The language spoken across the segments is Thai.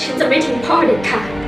ฉันจะไม่ทิ้งพ่อเด็ดขาด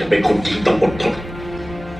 จะเป็นคนจริงต้องอดทน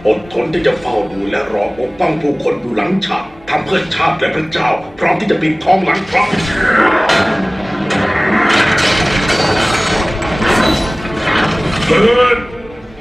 อดทนที่จะเฝ้าดูและรอปกป้องผู้คนอยู่หลังฉากทำเพื่อชาติและพระเจ้า พร้อมที่จะปิดทองหลังพระเดิน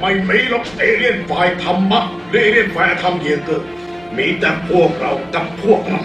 ไม่มีหรอกเอเลี่ยนฝ่ายธรรมะหรือเอเลี่ยนฝ่ายธรรมเยเกอร์มีแต่พวกเรากับพวกมัน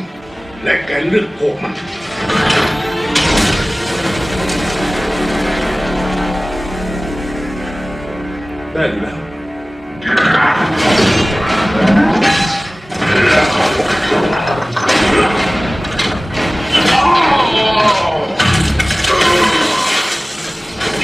และแกเลือกพวกมัน ได้อยู่แล้ว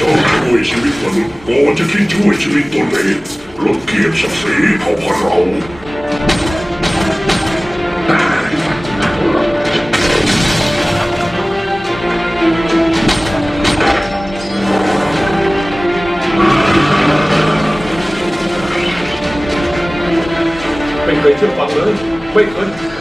จงช่วยชีวิตมนุษย์ก่อนจะคิดช่วยชีวิตตนเองลดเกียรติศักดิ์ศรีของพวกเรา ไม่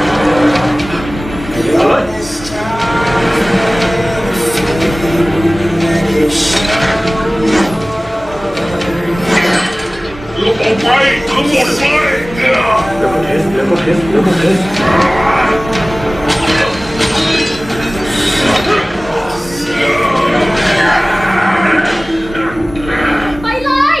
ไปเลย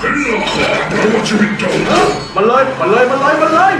เห็นราคาเพราะว่าชีวิตเจ้ามาเลยมาเลยมาเลยมาเลย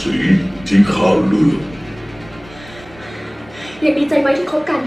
มศักดิ์ศรีที่ข้าเลือกยังดีใจไหมที่คบกัน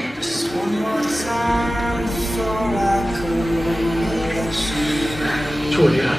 ช่วยนะ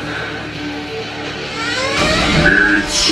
โซ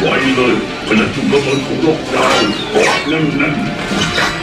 ไว้เลยพลังจุกระเบิดของโลกดาวกอดแน่นๆเร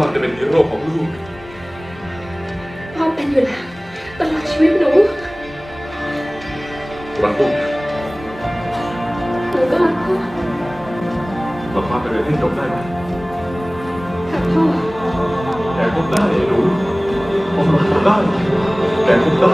ตุ้มมากจะเป็นฮีโร่ของลูก พ่อเป็นอยู่แล้วตลอดชีวิตหนูรักตุ้มหนูก็รักพ่อเราพาไปเรียนให้จบได้ไหมค่ะพ่อแกคงได้ไอ้หนูผมรักได้แกคงได้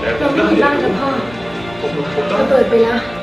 แกคเรางไม่ได้มีบ้านนะพ่อผมรักผมได้ ระเบิดไปแล้ว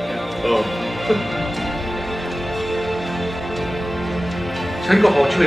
ฉันก็พอช่วย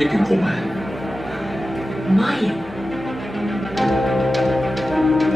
คิดถึงผมไหมไม่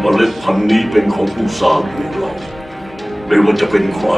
เมล็ดพันธุ์นี้เป็นของผู้สร้างพวกเรา ไม่ว่าจะเป็นใคร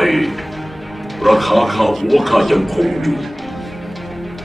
ราคาข้าวหัวข้ายังคงอยู่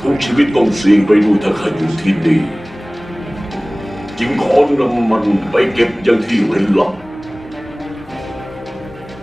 ทุกชีวิตต้องเสี่ยงไปด้วยถ้าข้าอยู่ที่นี่จึงขอนำมันไปเก็บอย่างที่เร้นลับ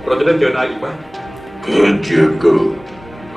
เราจะได้เจอนายอีกไหมเกเจเกอร์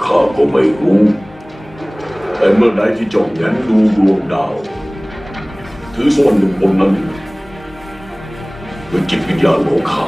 ข้าก็ไม่รู้ แต่เมื่อใดที่เจ้าแงนดูดวงดาว ถือส่วนหนึ่งบนนั้นเป็นจิตวิญญาณของข้า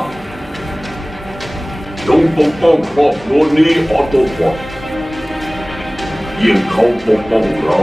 จงปกป้องครอบครัวนี้ออโตพอดเยี่ยงเขาปกป้องเรา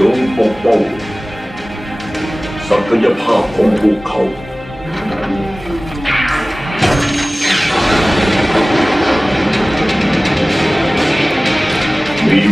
จงปกป้องศักยภาพของพวกเขา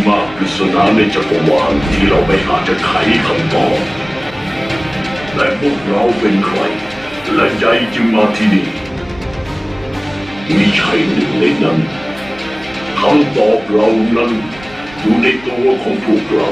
มากปริศนาในจักรวาลที่เราไม่อาจจะไขคำตอบและพวกเราเป็นใคร และใจจึงมาที่นี่มีใช่หนึ่งในนั้นคำตอบเหล่านั้นอยู่ในตัวของพวกเรา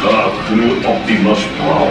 ข้าคือออปติมัสพราว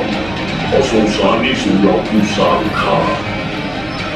ขอส่งสารนี้สู่เราผู้สร้างข้า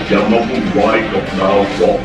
อย่ามาวุ่นวายกับดาวเคราะห์